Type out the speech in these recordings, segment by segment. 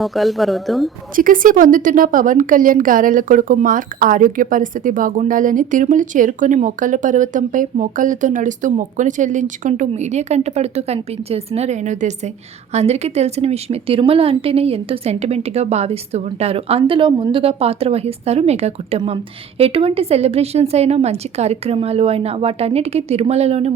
మోకాలు పర్వతం. చికిత్స పొందుతున్న పవన్ కళ్యాణ్ గారెల కొడుకు మార్క్ ఆరోగ్య పరిస్థితి బాగుండాలని తిరుమల చేరుకుని మొక్కల పర్వతంపై మోకాళ్ళతో నడుస్తూ మొక్కును చెల్లించుకుంటూ మీడియా కంటపడుతూ కనిపించేసిన రేణు దేశాయ్. అందరికీ తెలిసిన విషయమే తిరుమల అంటేనే ఎంతో సెంటిమెంట్గా భావిస్తూ ఉంటారు. అందులో ముందుగా పాత్ర వహిస్తారు మెగా కుటుంబం. ఎటువంటి సెలబ్రేషన్స్ అయినా మంచి కార్యక్రమాలు అయినా వాటన్నిటికీ తిరుమలలోనే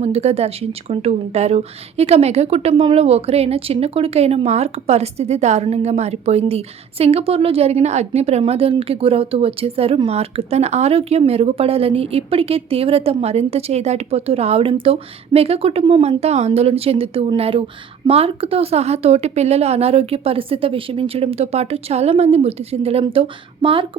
ముందుగా దర్శించుకుంటూ ఉంటారు. ఇక మెగా కుటుంబంలో ఒకరైన చిన్న కొడుకైన మార్క్ పరిస్థితి దారుణంగా మారిపోయింది. సింగపూర్లో జరిగిన అగ్ని ప్రమాదానికి గురవుతూ వచ్చేశారు మార్క్. తన ఆరోగ్యం మెరుగుపడాలని ఇప్పటికే తీవ్రత మరింత చేదాటిపోతూ రావడంతో మెగా కుటుంబం అంతా ఆందోళన చెందుతూ ఉన్నారు. మార్క్తో సహా తోటి పిల్లల అనారోగ్య పరిస్థితి విషమించడంతో పాటు చాలామంది మృతి చెందడంతో మార్క్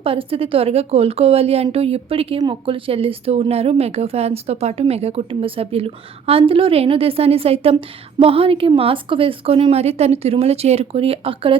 పరిస్థితి త్వరగా కోలుకోవాలి అంటూ ఇప్పటికే మొక్కులు చెల్లిస్తూ ఉన్నారు మెగా ఫ్యాన్స్తో పాటు మెగా కుటుంబ సభ్యులు. అందులో రేణుదేశాన్ని సైతం మొహానికి మాస్క్ వేసుకొని మరి తను తిరుమల చేరుకొని అక్కడ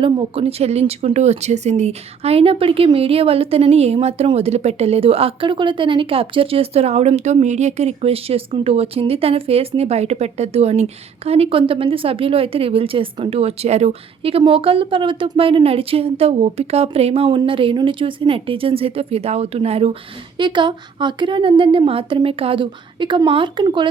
తిరుమలలో మొక్కుని చెల్లించుకుంటూ వచ్చేసింది. అయినప్పటికీ మీడియా వాళ్ళు తనని ఏమాత్రం వదిలిపెట్టలేదు. అక్కడ కూడా తనని క్యాప్చర్ చేస్తూ రావడంతో మీడియాకి రిక్వెస్ట్ చేసుకుంటూ వచ్చింది. తన ఫేస్ని బయట పెట్టద్దు అని. కానీ కొంతమంది సభ్యులు అయితే రివీల్ చేసుకుంటూ వచ్చారు. ఇక మోకాళ్ళ పర్వతం పైన నడిచేంత ఓపిక ప్రేమ ఉన్న రేణుని చూసి నెటిజన్స్ అయితే ఫిదా అవుతున్నారు. ఇక అకిరానందన్ని మాత్రమే కాదు ఇక మార్క్ను కూడా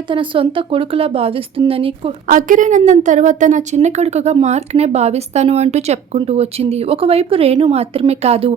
తన సొంత కొడుకులా భావిస్తుందని కు- అకిరానందన్ తర్వాత నా చిన్న కొడుకుగా మార్క్నే భావిస్తాను అంటూ చెప్పుకుంటూ వచ్చింది. ఒకవైపు రేణు మాత్రమే కాదు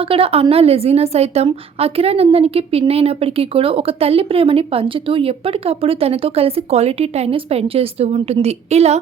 అక్కడ అన్న లెజీనా సైతం అఖిరానందనికి పిన్ అయినప్పటికీ కూడా ఒక తల్లి ప్రేమని పంచుతూ ఎప్పటికప్పుడు తనతో కలిసి క్వాలిటీ టైంని స్పెండ్ చేస్తూ ఉంటుంది. ఇలా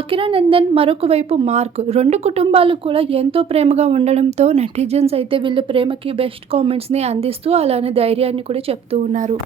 అఖిరానందన్ మరొక వైపు మార్క్ రెండు కుటుంబాలు కూడా ఎంతో ప్రేమగా ఉండడంతో నెటిజన్స్ అయితే వీళ్ళ ప్రేమకి బెస్ట్ కామెంట్స్ని అందిస్తూ అలానే ధైర్యాన్ని కూడా చెప్తూ ఉన్నారు.